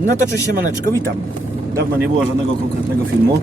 No to cześć siemaneczko, witam. Dawno nie było żadnego konkretnego filmu.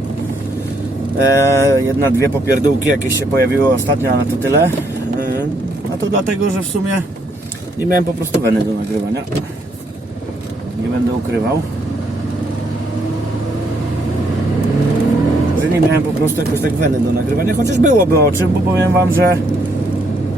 E, jedna, dwie popierdółki jakieś się pojawiły ostatnio, ale to tyle. E, a to dlatego, że w sumie nie miałem po prostu weny do nagrywania. Nie będę ukrywał. Że nie miałem po prostu jakoś tak weny do nagrywania, chociaż byłoby o czym, bo powiem Wam, że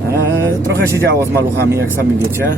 e, trochę się działo z maluchami, jak sami wiecie.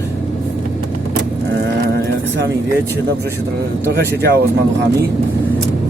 E, sami wiecie, dobrze się trochę, trochę się działo z maluchami.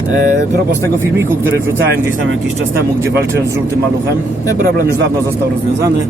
E, propos tego filmiku, który wrzucałem gdzieś tam jakiś czas temu, gdzie walczyłem z żółtym maluchem, ten problem już dawno został rozwiązany.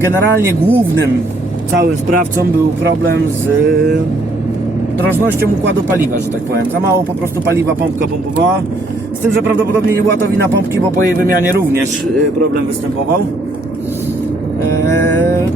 Generalnie głównym całym sprawcą był problem z e, drożnością układu paliwa, że tak powiem. Za mało po prostu paliwa pompka pompowała. Z tym, że prawdopodobnie nie była to wina pompki, bo po jej wymianie również e, problem występował. Eee,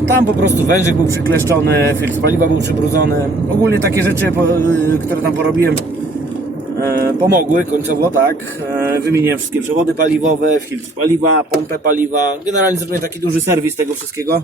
Tam po prostu wężyk był przykleszczony, filtr paliwa był przybrudzony. Ogólnie takie rzeczy, y, które tam porobiłem, e, pomogły końcowo, tak. E, Wymieniłem wszystkie przewody paliwowe, filtr paliwa, pompę paliwa. Generalnie zrobiłem taki duży serwis tego wszystkiego.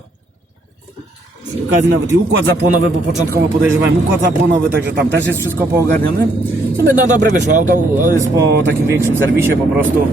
Przy okazji nawet i układ zapłonowy, bo początkowo podejrzewałem układ zapłonowy, także tam też jest wszystko poogarnione. W sumie no dobre wyszło, auto jest po takim większym serwisie po prostu.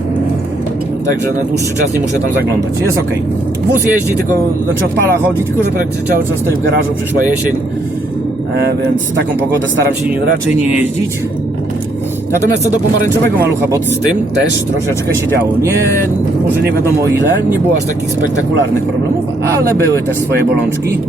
Także na dłuższy czas nie muszę tam zaglądać. Jest ok. Wóz jeździ, tylko, znaczy odpala, chodzi, tylko że praktycznie cały czas stoi w garażu, przyszła jesień, e, więc taką pogodę staram się raczej nie jeździć. Natomiast co do pomarańczowego malucha, bo z tym też troszeczkę się działo. Nie, może nie wiadomo ile, nie było aż takich spektakularnych problemów, ale były też swoje bolączki.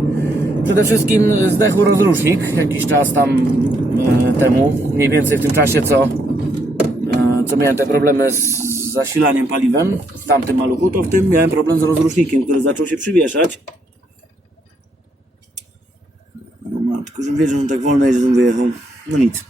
Przede wszystkim zdechł rozrusznik jakiś czas tam e, temu, mniej więcej w tym czasie co e, co miałem te problemy z zasilaniem paliwem w tamtym maluchu, to w tym miałem problem z rozrusznikiem, który zaczął się przywieszać. No matko, żebym wiedział, że tak wolno jedzie, żebym wyjechał. No nic.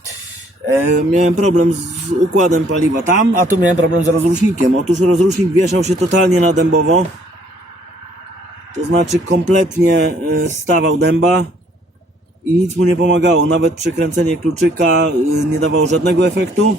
E, miałem problem z układem paliwa tam, a tu miałem problem z rozrusznikiem. Otóż rozrusznik wieszał się totalnie na dębowo. To znaczy kompletnie e, stawał dęba i nic mu nie pomagało. Nawet przekręcenie kluczyka e, nie dawało żadnego efektu.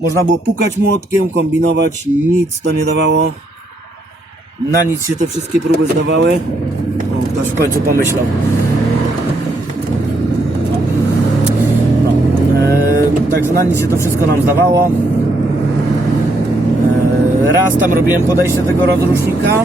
Można było pukać młotkiem, kombinować, nic to nie dawało. Na nic się te wszystkie próby zdawały. O, ktoś w końcu pomyślał. No. E, także na nic się to wszystko nam zdawało. E, raz tam robiłem podejście tego rozrusznika.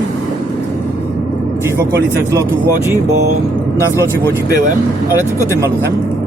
Gdzieś w okolicach zlotu w Łodzi, bo na zlocie w Łodzi byłem, ale tylko tym maluchem.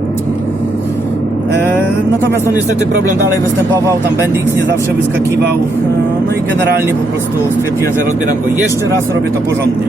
E, Natomiast no niestety problem dalej występował, tam Bendix nie zawsze wyskakiwał, e, no i generalnie po prostu stwierdziłem, że rozbieram go jeszcze raz, robię to porządnie.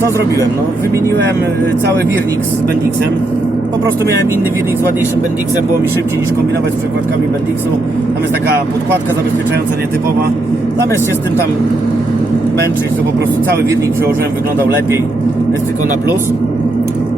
Co zrobiłem? No, wymieniłem e, cały wirnik z Bendixem. Po prostu miałem inny wirnik z ładniejszym Bendixem, było mi szybciej niż kombinować z przekładkami Bendixu. Tam jest taka podkładka zabezpieczająca nietypowa. Zamiast się z tym tam męczyć, to po prostu cały wirnik przełożyłem, wyglądał lepiej. Jest tylko na plus.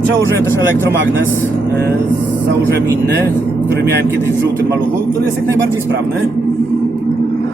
Przełożyłem też elektromagnes, e, założyłem inny, który miałem kiedyś w żółtym maluchu, który jest jak najbardziej sprawny.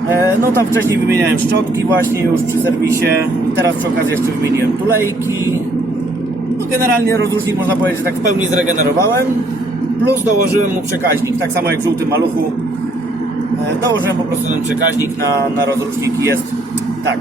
E, No tam wcześniej wymieniałem szczotki właśnie już przy serwisie, teraz przy okazji jeszcze wymieniłem tulejki. No generalnie rozrusznik można powiedzieć, że tak w pełni zregenerowałem, plus dołożyłem mu przekaźnik, tak samo jak w żółtym maluchu. E, Dołożyłem po prostu ten przekaźnik na, na rozrusznik i jest tak,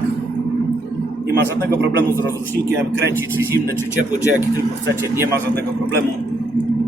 nie ma żadnego problemu z rozrusznikiem, kręci czy zimny, czy ciepły, czy jaki tylko chcecie, nie ma żadnego problemu.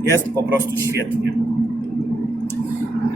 Jest po prostu świetnie.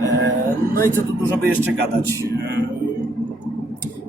E, No i co tu dużo by jeszcze gadać. E,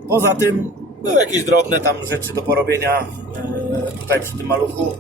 Poza tym były jakieś drobne tam rzeczy do porobienia e, tutaj przy tym maluchu.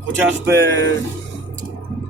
Chociażby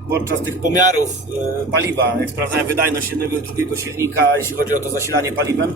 podczas tych pomiarów paliwa, jak sprawdzałem wydajność jednego i drugiego silnika, jeśli chodzi o to zasilanie paliwem,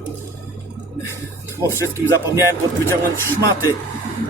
po wszystkim zapomniałem wyciągnąć szmaty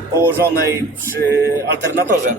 położonej przy alternatorze.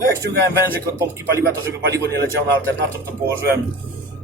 No jak ściągałem wężyk od pompki paliwa, to żeby paliwo nie leciało na alternator, to położyłem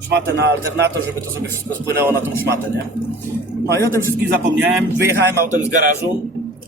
szmatę na alternator, żeby to sobie wszystko spłynęło na tą szmatę, nie? No i o tym wszystkim zapomniałem. Wyjechałem autem z garażu.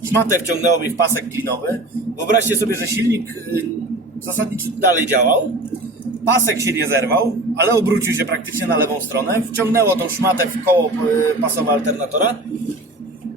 Szmatę wciągnęło mi w pasek klinowy. Wyobraźcie sobie, że silnik y, zasadniczo dalej działał. Pasek się nie zerwał, ale obrócił się praktycznie na lewą stronę. Wciągnęło tą szmatę w koło y, pasowe alternatora.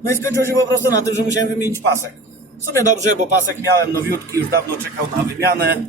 No i skończyło się po prostu na tym, że musiałem wymienić pasek. W sumie dobrze, bo pasek miałem nowiutki, już dawno czekał na wymianę.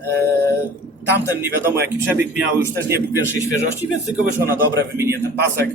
Eee, tamten nie wiadomo jaki przebieg miał, już też nie był pierwszej świeżości, więc tylko wyszło na dobre, wymieniłem ten pasek.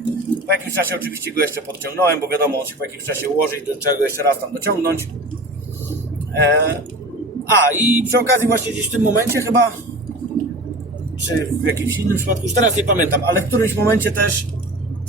Po jakimś czasie oczywiście go jeszcze podciągnąłem, bo wiadomo, on się po jakimś czasie ułoży i do czego jeszcze raz tam dociągnąć. Eee, a i przy okazji właśnie gdzieś w tym momencie chyba czy w jakimś innym przypadku, już teraz nie pamiętam, ale w którymś momencie też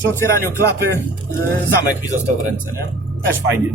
przy otwieraniu klapy y, zamek mi został w ręce, nie? Też fajnie.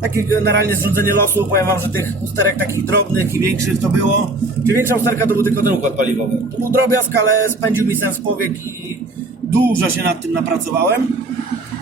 Takie generalnie zrządzenie losu, powiem wam, że tych usterek takich drobnych i większych to było, czy większa usterka to był tylko ten układ paliwowy. To był drobiazg, ale spędził mi sens powiek i dużo się nad tym napracowałem.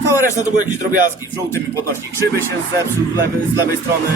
Cała reszta to były jakieś drobiazgi. W żółtym mi podnośnik szyby się zepsuł z lewej, z lewej strony.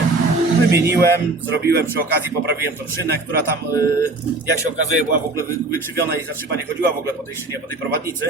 Wymieniłem, zrobiłem przy okazji, poprawiłem tą szynę, która tam, y, jak się okazuje, była w ogóle wy- wykrzywiona i ta szyba nie chodziła w ogóle po tej szynie, po tej prowadnicy.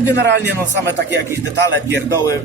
Generalnie no same takie jakieś detale, pierdoły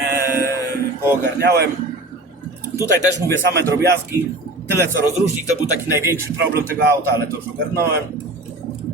e, poogarniałem. Tutaj też mówię same drobiazgi. Tyle co rozrusznik, to był taki największy problem tego auta, ale to już ogarnąłem.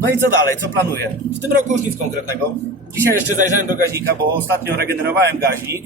No i co dalej? Co planuję? W tym roku już nic konkretnego. Dzisiaj jeszcze zajrzałem do gaźnika, bo ostatnio regenerowałem gaźnik.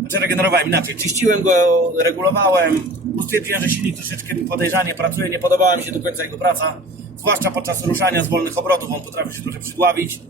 Znaczy regenerowałem inaczej. Czyściłem go, regulowałem. Stwierdziłem, że silnik troszeczkę mi podejrzanie pracuje. Nie podobała mi się do końca jego praca. Zwłaszcza podczas ruszania z wolnych obrotów. On potrafi się trochę przydławić.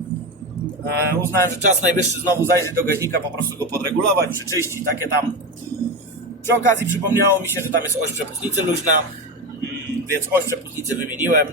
E, uznałem, że czas najwyższy znowu zajrzeć do gaźnika, po prostu go podregulować, przeczyścić, takie tam. Przy okazji przypomniało mi się, że tam jest oś przepustnicy luźna, więc oś przepustnicy wymieniłem.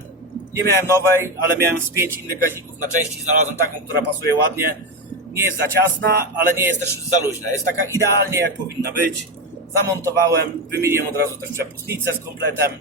Nie miałem nowej, ale miałem z pięć innych gaźników na części. Znalazłem taką, która pasuje ładnie. Nie jest za ciasna, ale nie jest też za luźna. Jest taka idealnie, jak powinna być. Zamontowałem, wymieniłem od razu też przepustnicę z kompletem.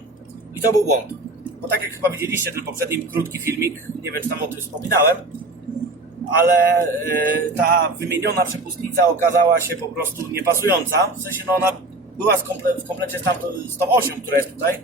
I to był błąd. Bo tak jak chyba widzieliście ten poprzedni krótki filmik, nie wiem czy tam o tym wspominałem, ale y, ta wymieniona przepustnica okazała się po prostu niepasująca. W sensie no ona była komple w komplecie z, tamto, z tą osią, która jest tutaj,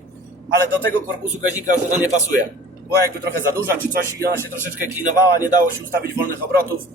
ale do tego korpusu gaźnika już ona nie pasuje. Była jakby trochę za duża czy coś i ona się troszeczkę klinowała, nie dało się ustawić wolnych obrotów,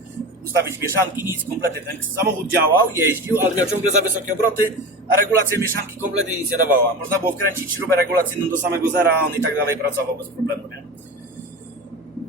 ustawić mieszanki, nic kompletnie. Ten samochód działał, jeździł, ale miał ciągle za wysokie obroty, a regulacja mieszanki kompletnie nic nie dawała. Można było wkręcić śrubę regulacyjną do samego zera, on i tak dalej pracował bez problemu, nie?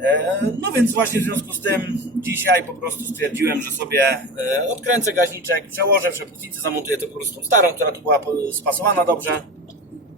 E, No więc właśnie w związku z tym dzisiaj po prostu stwierdziłem, że sobie e, odkręcę gaźniczek, przełożę przepustnicę, zamontuję to po prostu starą, która tu była spasowana dobrze,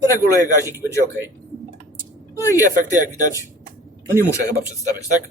reguluję gaźnik i będzie ok. No i efekty jak widać, no nie muszę chyba przedstawiać, tak?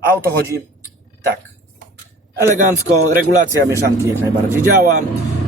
Auto chodzi tak. Elegancko, regulacja mieszanki jak najbardziej działa.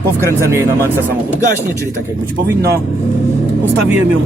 Po wkręceniu jej na maksa samochód gaśnie, czyli tak jak być powinno. Ustawiłem ją,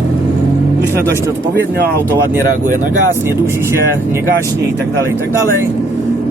myślę, dość odpowiednio. Auto ładnie reaguje na gaz, nie dusi się, nie gaśnie i tak dalej, i tak.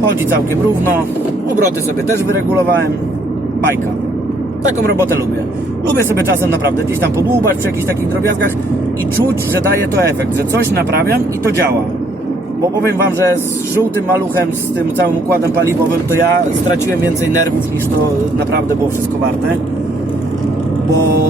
Chodzi całkiem równo. Obroty sobie też wyregulowałem. Bajka. Taką robotę lubię. Lubię sobie czasem naprawdę gdzieś tam podłubać przy jakichś takich drobiazgach i czuć, że daje to efekt, że coś naprawiam i to działa. Bo powiem Wam, że z żółtym maluchem, z tym całym układem paliwowym, to ja straciłem więcej nerwów niż to naprawdę było wszystko warte. Bo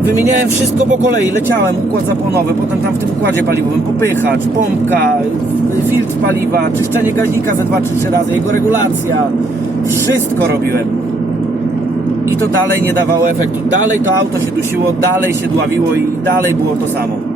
wymieniałem wszystko po kolei, leciałem, układ zapłonowy, potem tam w tym układzie paliwowym popychacz, pompka, filtr paliwa, czyszczenie gaźnika ze 2-3 razy, jego regulacja. Wszystko robiłem. I to dalej nie dawało efektu. Dalej to auto się dusiło, dalej się dławiło i dalej było to samo.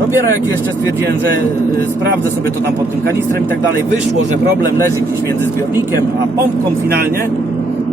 Dopiero jak jeszcze stwierdziłem, że y, sprawdzę sobie to tam pod tym kanistrem i tak dalej, wyszło, że problem leży gdzieś między zbiornikiem a pompką finalnie,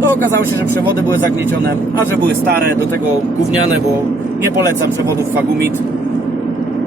to okazało się, że przewody były zagniecione, a że były stare, do tego gówniane, bo nie polecam przewodów Fagumit,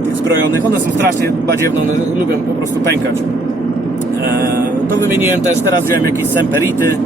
tych zbrojonych. One są strasznie badziewne, one lubią po prostu pękać. Eee, to wymieniłem też, teraz wziąłem jakieś Semperity.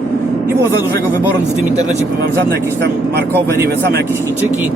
Nie było za dużego wyboru w tym internecie, bo mam żadne jakieś tam markowe, nie wiem, same jakieś Chińczyki.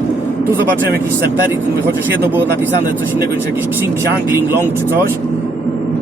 Tu zobaczyłem jakiś Semperit, mówię, chociaż jedno było napisane coś innego niż jakiś Xing Xiang, Ling Long czy coś.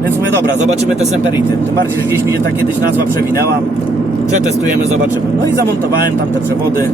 Więc mówię, dobra, zobaczymy te Semperity. Tym bardziej, że gdzieś mi się ta kiedyś nazwa przewinęła. Przetestujemy, zobaczymy. No i zamontowałem tam te przewody.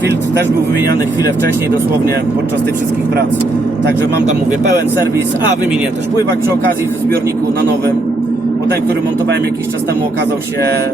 Filtr też był wymieniany chwilę wcześniej, dosłownie podczas tych wszystkich prac. Także mam tam, mówię, pełen serwis. A, wymieniłem też pływak przy okazji w zbiorniku na nowym. Bo ten, który montowałem jakiś czas temu, okazał się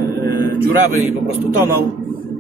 y, dziurawy i po prostu tonął.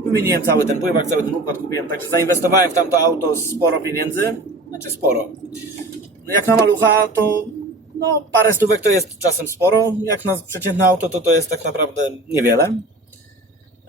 Wymieniłem cały ten pływak, cały ten układ kupiłem. Także zainwestowałem w tamto auto sporo pieniędzy. Znaczy sporo. No Jak na malucha, to no, parę stówek to jest czasem sporo. Jak na przeciętne auto, to to jest tak naprawdę niewiele.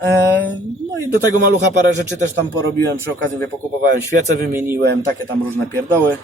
E, No i do tego malucha parę rzeczy też tam porobiłem. Przy okazji mówię, pokupowałem świece, wymieniłem, takie tam różne pierdoły.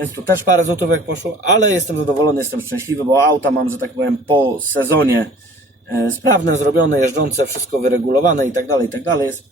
Więc tu też parę złotówek poszło, ale jestem zadowolony, jestem szczęśliwy, bo auta mam, że tak powiem, po sezonie e, sprawne, zrobione, jeżdżące, wszystko wyregulowane i tak dalej, i tak dalej. Jest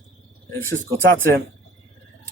e, wszystko cacy.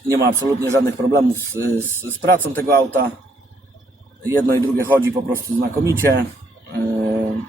Nie ma absolutnie żadnych problemów z, z, z pracą tego auta. Jedno i drugie chodzi po prostu znakomicie. E,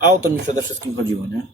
Auto mi przede wszystkim chodziło, nie?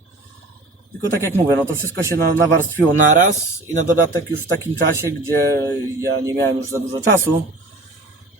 Tylko tak jak mówię, no to wszystko się na- nawarstwiło naraz i na dodatek już w takim czasie, gdzie ja nie miałem już za dużo czasu,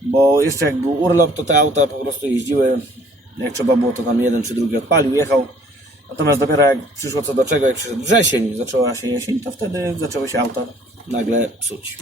Bo jeszcze jak był urlop, to te auta po prostu jeździły. Jak trzeba było, to tam jeden czy drugi odpalił, jechał. Natomiast dopiero jak przyszło co do czego, jak przyszedł wrzesień, zaczęła się jesień, to wtedy zaczęły się auta nagle psuć.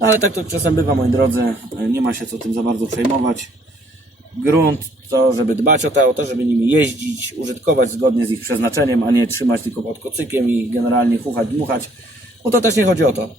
No ale tak to czasem bywa, moi drodzy. Nie ma się co tym za bardzo przejmować. Grunt to, żeby dbać o te auta, żeby nimi jeździć, użytkować zgodnie z ich przeznaczeniem, a nie trzymać tylko pod kocykiem i generalnie chuchać, dmuchać. Bo to też nie chodzi o to.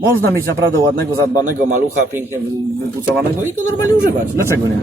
Można mieć naprawdę ładnego, zadbanego malucha, pięknie wy- wypucowanego i go normalnie używać. Dlaczego nie?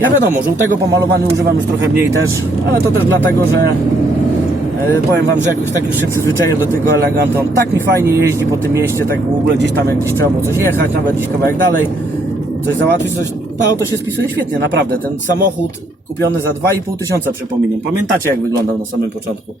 Ja wiadomo, żółtego po malowaniu używam już trochę mniej też, ale to też dlatego, że e, powiem Wam, że jakoś tak już się przyzwyczaiłem do tego elegantu. Tak mi fajnie jeździ po tym mieście, tak w ogóle gdzieś tam jak gdzieś trzeba było coś jechać, nawet gdzieś kawałek dalej, coś załatwić, coś, to auto się spisuje świetnie, naprawdę. Ten samochód kupiony za 2,5 tysiąca, przypominam. Pamiętacie jak wyglądał na samym początku?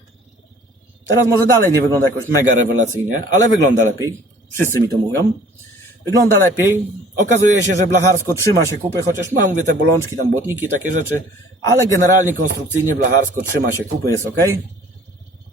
Teraz może dalej nie wygląda jakoś mega rewelacyjnie, ale wygląda lepiej. Wszyscy mi to mówią. Wygląda lepiej. Okazuje się, że blacharsko trzyma się kupy, chociaż ma, mówię, te bolączki, tam błotniki, takie rzeczy, ale generalnie konstrukcyjnie blacharsko trzyma się kupy, jest ok.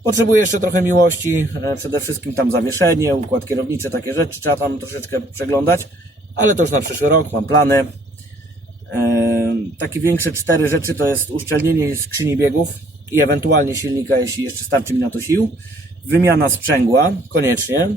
Potrzebuje jeszcze trochę miłości, e, przede wszystkim tam zawieszenie, układ kierowniczy, takie rzeczy trzeba tam troszeczkę przeglądać, ale to już na przyszły rok, mam plany. E, Takie większe cztery rzeczy to jest uszczelnienie skrzyni biegów i ewentualnie silnika, jeśli jeszcze starczy mi na to sił. Wymiana sprzęgła, koniecznie.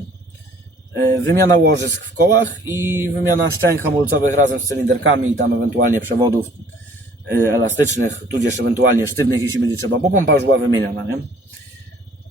E, Wymiana łożysk w kołach i wymiana szczęk hamulcowych razem z cylinderkami i tam ewentualnie przewodów e, elastycznych, tudzież ewentualnie sztywnych, jeśli będzie trzeba, bo pompa już była wymieniana, nie?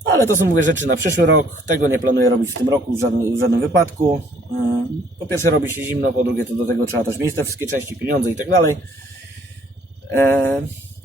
Ale to są, mówię, rzeczy na przyszły rok. Tego nie planuję robić w tym roku w żadnym, w żadnym wypadku. E, Po pierwsze robi się zimno, po drugie to do tego trzeba też mieć te wszystkie części, pieniądze i tak dalej.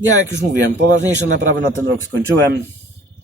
Ja, jak już mówiłem, poważniejsze naprawy na ten rok skończyłem.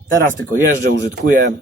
Teraz tylko jeżdżę, użytkuję.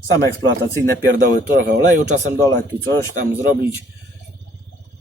Same eksploatacyjne pierdoły, trochę oleju czasem dolać, tu coś tam zrobić.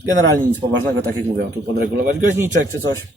Generalnie nic poważnego, tak jak mówię, tu podregulować gaźniczek czy coś.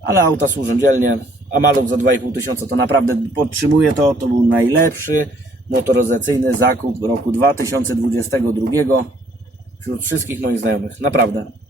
Ale auta służą dzielnie, a maluch za 2,5 tysiąca to naprawdę podtrzymuję to. To był najlepszy motoryzacyjny zakup roku 2022 wśród wszystkich moich znajomych. Naprawdę.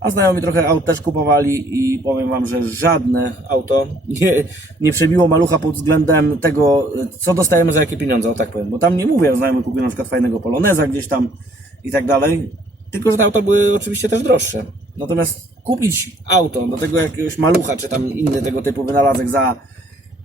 A znajomi trochę aut też kupowali i powiem Wam, że żadne auto nie, nie przebiło malucha pod względem tego, co dostajemy za jakie pieniądze, o tak powiem. Bo tam nie mówię, znajomy kupił na przykład fajnego Poloneza gdzieś tam i tak dalej. Tylko, że te auta były oczywiście też droższe. Natomiast kupić auto do tego jakiegoś malucha, czy tam inny tego typu wynalazek za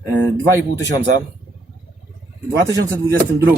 e, 2,5 tysiąca w 2022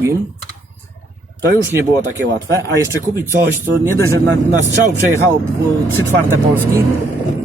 to już nie było takie łatwe, a jeszcze kupić coś, co nie dość, że na, na strzał przejechało 3 czwarte Polski,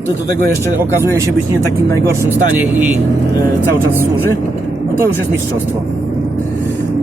to do tego jeszcze okazuje się być nie takim najgorszym stanie i e, cały czas służy, no to już jest mistrzostwo.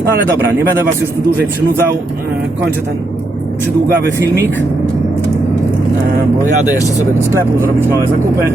No ale dobra, nie będę Was już tu dłużej przynudzał, e, kończę ten przydługawy filmik, e, bo jadę jeszcze sobie do sklepu zrobić małe zakupy,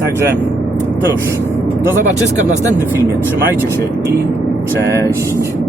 także to już. Do zobaczyska w następnym filmie, trzymajcie się i cześć!